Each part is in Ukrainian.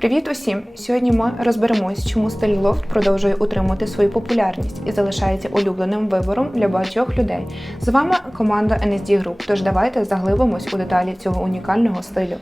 Привіт усім! Сьогодні ми розберемось, чому стиль лофт продовжує утримувати свою популярність і залишається улюбленим вибором для багатьох людей. З вами команда NSD Group, тож давайте заглибимось у деталі цього унікального стилю.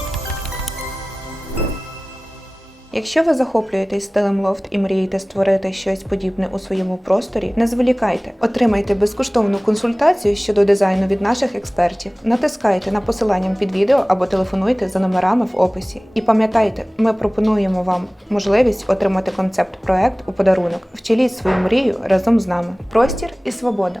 Якщо ви захоплюєтесь стилем лофт і мрієте створити щось подібне у своєму просторі, не зволікайте, отримайте безкоштовну консультацію щодо дизайну від наших експертів, натискайте на посилання під відео або телефонуйте за номерами в описі. І пам'ятайте, ми пропонуємо вам можливість отримати концепт-проект у подарунок. Вчиліть свою мрію разом з нами. Простір і свобода.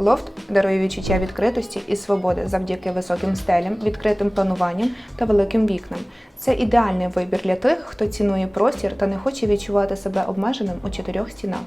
Лофт дарує відчуття відкритості і свободи завдяки високим стелям, відкритим плануванням та великим вікнам. Це ідеальний вибір для тих, хто цінує простір та не хоче відчувати себе обмеженим у чотирьох стінах.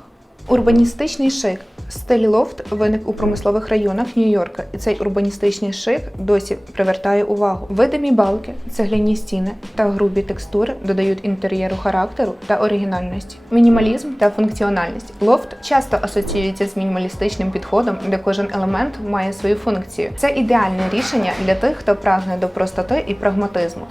Урбаністичний шик. Стиль лофт виник у промислових районах Нью-Йорка, і цей урбаністичний шик досі привертає увагу. Видимі балки, цегляні стіни та грубі текстури додають інтер'єру характеру та оригінальності. Мінімалізм та функціональність. Лофт часто асоціюється з мінімалістичним підходом, де кожен елемент має свою функцію. Це ідеальне рішення для тих, хто прагне до простоти і прагматизму,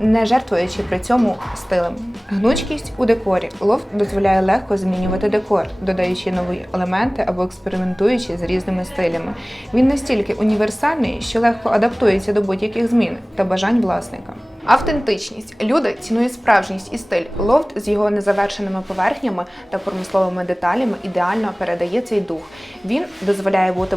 не жертвуючи при цьому стилем. Гнучкість у декорі. Лофт дозволяє легко змінювати декор, додаючи нові елементи або експериментуючи з різними стилями. Він настільки універсальний, що легко адаптується до будь-яких змін та бажань власника. Автентичність. Люди цінують справжність і стиль. Лофт з його незавершеними поверхнями та промисловими деталями ідеально передає цей дух. Він дозволяє бути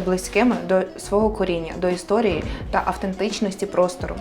близькими до свого коріння, до історії та автентичності простору.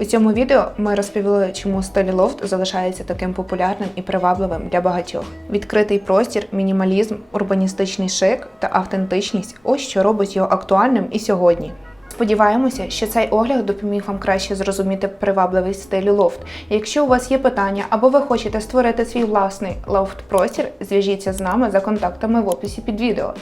У цьому відео ми розповіли, чому стиль лофт залишається таким популярним і привабливим для багатьох. Відкритий простір, мінімалізм, урбаністичний шик та автентичність ось що робить його актуальним і сьогодні. Сподіваємося, що цей огляд допоміг вам краще зрозуміти привабливість стилю лофт. Якщо у вас є питання або ви хочете створити свій власний лофт-простір, зв'яжіться з нами за контактами в описі під відео.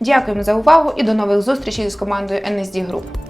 Дякуємо за увагу і до нових зустрічей з командою NSD Group.